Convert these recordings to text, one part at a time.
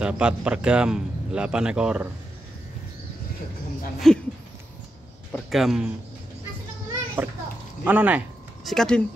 dapat pergam 8 ekor. Pergam. Per ano neh? Sikadin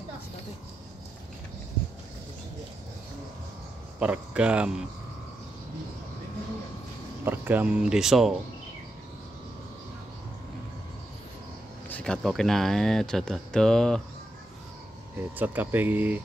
pergam. Pergam desa sikat poke nae jadah deh hecat kabeh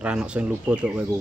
ranok sing luput kok kowe